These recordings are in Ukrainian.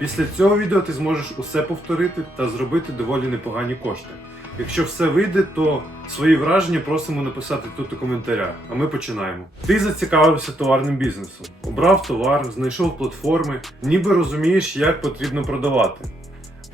Після цього відео ти зможеш усе повторити та зробити доволі непогані кошти. Якщо все вийде, то свої враження просимо написати тут у коментарях. А ми починаємо. Ти зацікавився товарним бізнесом, обрав товар, знайшов платформи, ніби розумієш, як потрібно продавати.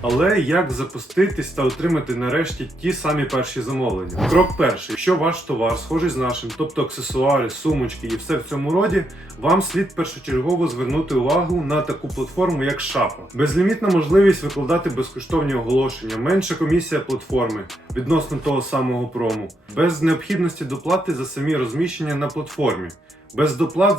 Але як запуститись та отримати нарешті ті самі перші замовлення? Крок перший: якщо ваш товар схожий з нашим, тобто аксесуари, сумочки і все в цьому роді, вам слід першочергово звернути увагу на таку платформу, як Шапа. Безлімітна можливість викладати безкоштовні оголошення, менша комісія платформи відносно того самого прому, без необхідності доплати за самі розміщення на платформі, без доплат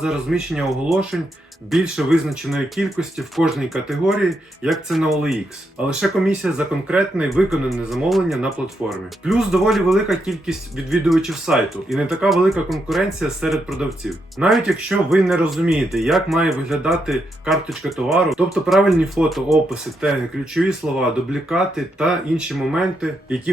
за розміщення оголошень. Більше визначеної кількості в кожній категорії, як це на OLX, а лише комісія за конкретне виконане замовлення на платформі. Плюс доволі велика кількість відвідувачів сайту і не така велика конкуренція серед продавців. Навіть якщо ви не розумієте, як має виглядати карточка товару, тобто правильні фото, описи, теги, ключові слова, дублікати та інші моменти, які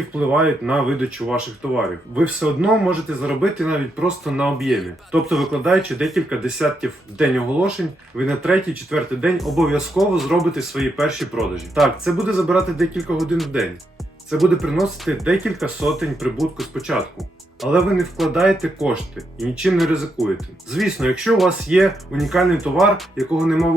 впливають на видачу ваших товарів, ви все одно можете заробити навіть просто на об'ємі, тобто викладаючи декілька десятків в день оголошень ви на третій, четвертий день обов'язково зробите свої перші продажі. Так, це буде забирати декілька годин в день. Це буде приносити декілька сотень прибутку спочатку. Але ви не вкладаєте кошти і нічим не ризикуєте. Звісно, якщо у вас є унікальний товар, якого нема в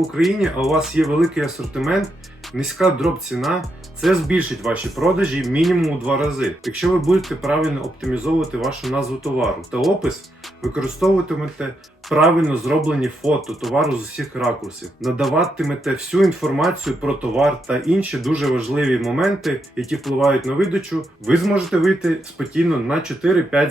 Україні, а у вас є великий асортимент, низька дроп ціна, це збільшить ваші продажі мінімум у два рази. Якщо ви будете правильно оптимізовувати вашу назву товару та опис, використовуватимете правильно зроблені фото товару з усіх ракурсів, надаватимете всю інформацію про товар та інші дуже важливі моменти, які впливають на видачу, ви зможете вийти спокійно на 4-5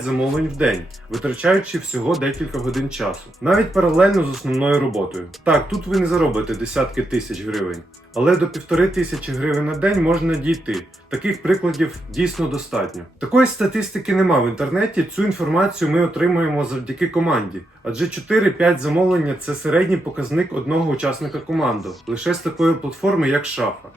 замовлень в день, витрачаючи всього декілька годин часу, навіть паралельно з основною роботою. Так, тут ви не заробите десятки тисяч гривень. Але до півтори тисячі гривень на день можна дійти. Таких прикладів дійсно достатньо. Такої статистики нема в інтернеті. Цю інформацію ми отримуємо завдяки команді. Адже 4-5 замовлення це середній показник одного учасника команди, лише з такої платформи, як шафа.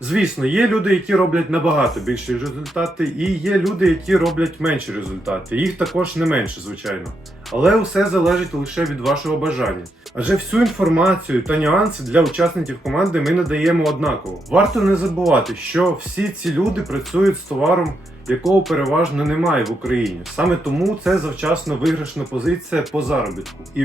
Звісно, є люди, які роблять набагато більші результати, і є люди, які роблять менші результати. Їх також не менше, звичайно. Але усе залежить лише від вашого бажання. Адже всю інформацію та нюанси для учасників команди ми надаємо однаково. Варто не забувати, що всі ці люди працюють з товаром, якого переважно немає в Україні. Саме тому це завчасно виграшна позиція по заробітку. І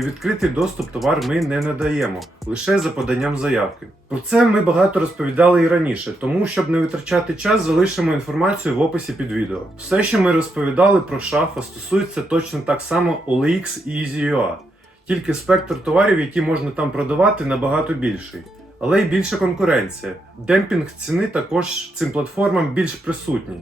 відкритий доступ товар ми не надаємо лише за поданням заявки. Про це ми багато розповідали і раніше, тому щоб не витрачати час, залишимо інформацію в описі під відео. Все, що ми розповідали про шафа, стосується точно так само OLX і EasyUA. Тільки спектр товарів, які можна там продавати, набагато більший. Але й більша конкуренція. Демпінг ціни також цим платформам більш присутній.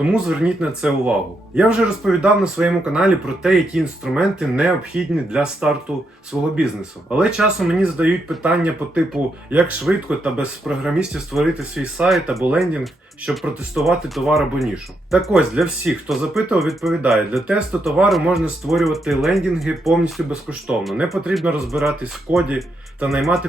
Тому зверніть на це увагу. Я вже розповідав на своєму каналі про те, які інструменти необхідні для старту свого бізнесу. Але часом мені задають питання по типу, як швидко та без програмістів створити свій сайт або лендінг, щоб протестувати товар або нішу. Так ось для всіх, хто запитував, відповідає, для тесту товару можна створювати лендінги повністю безкоштовно. Не потрібно розбиратись в коді та наймати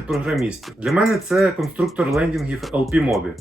програмістів. Для мене це конструктор лендінгів LP-Mobi.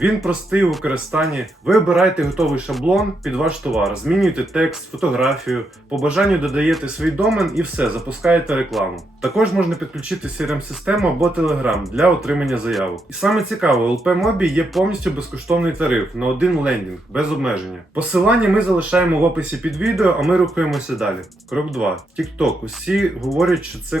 Він простий у використанні. Ви обираєте готовий шаблон під ваш товар, змінюєте текст, фотографію, по бажанню додаєте свій домен і все, запускаєте рекламу. Також можна підключити CRM-систему або Telegram для отримання заявок. І саме цікаво, LP-Mobi є повністю безкоштовний тариф на один лендінг без обмеження. Посилання ми залишаємо в описі під відео, а ми рухаємося далі. Крок 2. TikTok. Усі говорять, що це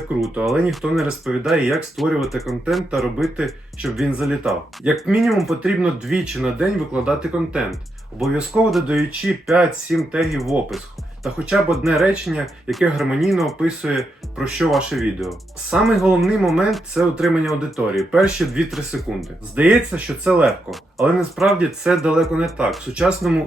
круто, але ніхто не розповідає, як створювати контент та робити, щоб він залітав. Як мінімум потрібно двічі на день викладати контент, обов'язково додаючи 5-7 тегів в опис. Та хоча б одне речення, яке гармонійно описує про що ваше відео. Самий головний момент це утримання аудиторії, перші 2-3 секунди. Здається, що це легко, але насправді це далеко не так в сучасному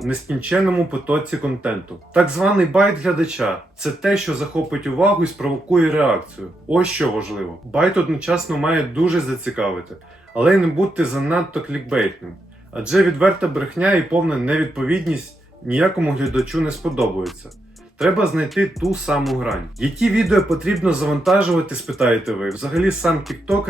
нескінченному потоці контенту. Так званий байт глядача це те, що захопить увагу і спровокує реакцію. Ось що важливо. Байт одночасно має дуже зацікавити, але й не будьте занадто клікбейтним. Адже відверта брехня і повна невідповідність ніякому глядачу не сподобаються. Треба знайти ту саму грань. Які відео потрібно завантажувати, спитаєте ви. Взагалі сам TikTok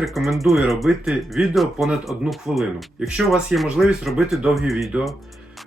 рекомендує робити відео понад одну хвилину. Якщо у вас є можливість робити довгі відео,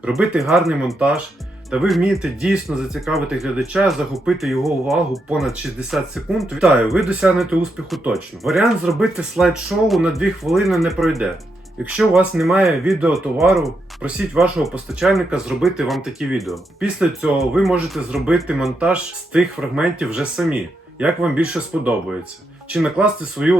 робити гарний монтаж, та ви вмієте дійсно зацікавити глядача, захопити його увагу понад 60 секунд. Вітаю, ви досягнете успіху точно. Варіант зробити слайд-шоу на 2 хвилини не пройде. Якщо у вас немає відеотовару, просіть вашого постачальника зробити вам такі відео. Після цього ви можете зробити монтаж з тих фрагментів вже самі, як вам більше сподобається, чи накласти свою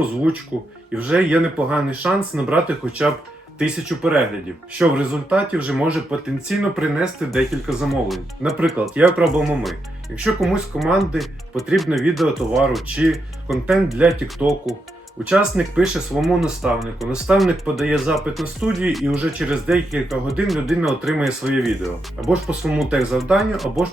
озвучку, і вже є непоганий шанс набрати хоча б тисячу переглядів, що в результаті вже може потенційно принести декілька замовлень. Наприклад, як робимо ми. Якщо комусь з команди потрібно відео товару чи контент для Тіктоку, учасник пише своєму наставнику, наставник подає запит на студію і вже через декілька годин людина отримає своє відео. Або ж по своєму техзавданню, або ж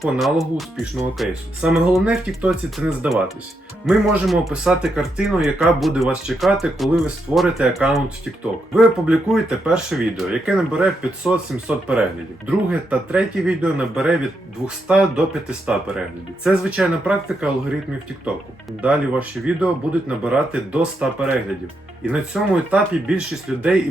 по аналогу успішного кейсу. Саме головне в Тіктоці це не здаватись. Ми можемо описати картину, яка буде вас чекати, коли ви створите аккаунт в TikTok. Ви опублікуєте перше відео, яке набере 500-700 переглядів. Друге та третє відео набере від 200 до 500 переглядів. Це звичайна практика алгоритмів TikTok. Далі ваші відео будуть набирати до 100 переглядів. І на цьому етапі більшість людей і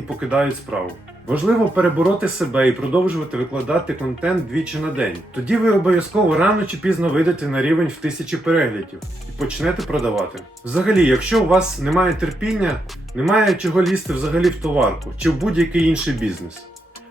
покидають справу. Важливо перебороти себе і продовжувати викладати контент двічі на день. Тоді ви обов'язково рано чи пізно вийдете на рівень в тисячі переглядів і почнете продавати. Взагалі, якщо у вас немає терпіння, немає чого лізти взагалі в товарку чи в будь-який інший бізнес.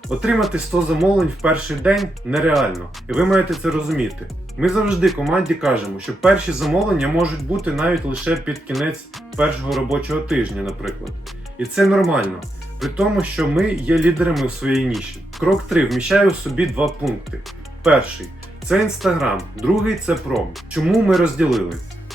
Отримати 100 замовлень в перший день нереально, і ви маєте це розуміти. Ми завжди команді кажемо, що перші замовлення можуть бути навіть лише під кінець першого робочого тижня, наприклад. І це нормально. При тому, що ми є лідерами в своїй ніші. Крок 3 вміщає у собі два пункти. Перший це інстаграм, другий це пром. Чому ми розділили?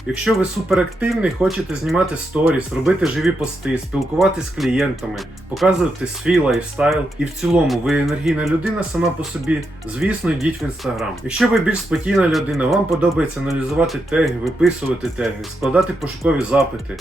Якщо ви суперактивний, хочете знімати сторіс, робити живі пости, спілкуватися з клієнтами, показувати свій лайфстайл, і в цілому ви енергійна людина сама по собі, звісно, йдіть в інстаграм. Якщо ви більш спокійна людина, вам подобається аналізувати теги, виписувати теги, складати пошукові запити.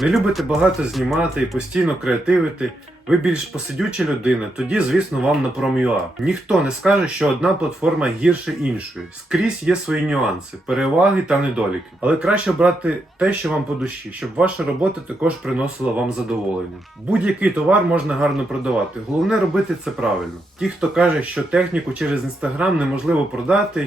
Не любите багато знімати і постійно креативити. Ви більш посидюча людина, тоді, звісно, вам на Prom.ua. Ніхто не скаже, що одна платформа гірше іншої. Скрізь є свої нюанси, переваги та недоліки. Але краще брати те, що вам по душі, щоб ваша робота також приносила вам задоволення. Будь-який товар можна гарно продавати. Головне робити це правильно. Ті, хто каже, що техніку через інстаграм неможливо продати,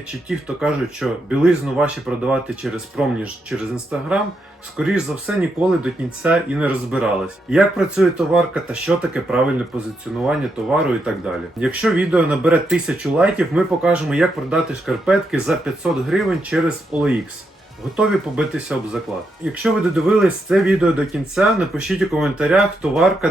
чи ті, хто кажуть, що білизну ваші продавати через пром, ніж через інстаграм, скоріш за все ніколи до кінця і не розбирались. Як працює товарка та що таке правильне позиціонування товару і так далі. Якщо відео набере 1000 лайків, ми покажемо, як продати шкарпетки за 500 гривень через OLX. Готові побитися об заклад. Якщо ви додивились це відео до кінця, напишіть у коментарях товарка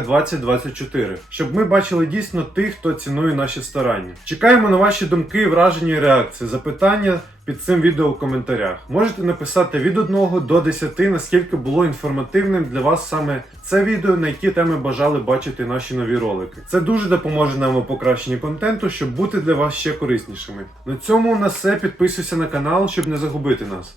2024, щоб ми бачили дійсно тих, хто цінує наші старання. Чекаємо на ваші думки, враження і реакції, запитання під цим відео у коментарях. Можете написати від 1 до 10, наскільки було інформативним для вас саме це відео, на які теми бажали бачити наші нові ролики. Це дуже допоможе нам у покращенні контенту, щоб бути для вас ще кориснішими. На цьому у нас все. Підписуйся на канал, щоб не загубити нас.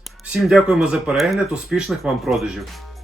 Всім дякуємо за перегляд, успішних вам продажів!